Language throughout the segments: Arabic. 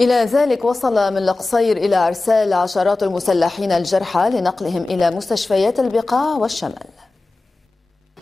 إلى ذلك وصل من القصير إلى أرسال عشرات المسلحين الجرحى لنقلهم إلى مستشفيات البقاع والشمال.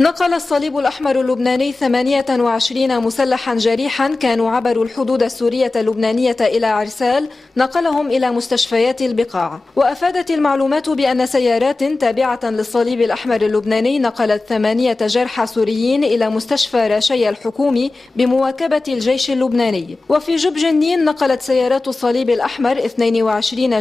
نقل الصليب الأحمر اللبناني 28 مسلحا جريحا كانوا عبروا الحدود السورية اللبنانية إلى عرسال نقلهم إلى مستشفيات البقاع. وأفادت المعلومات بأن سيارات تابعة للصليب الأحمر اللبناني نقلت ثمانية جرحى سوريين إلى مستشفى راشي الحكومي بمواكبة الجيش اللبناني. وفي جب جنين نقلت سيارات الصليب الأحمر 22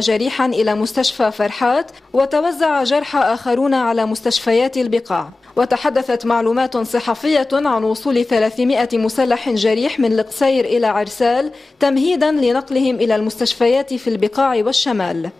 جريحا إلى مستشفى فرحات وتوزع جرحى آخرون على مستشفيات البقاع. وتحدثت معلومات صحفية عن وصول 300 مسلح جريح من القصير إلى عرسال تمهيدا لنقلهم إلى المستشفيات في البقاع والشمال.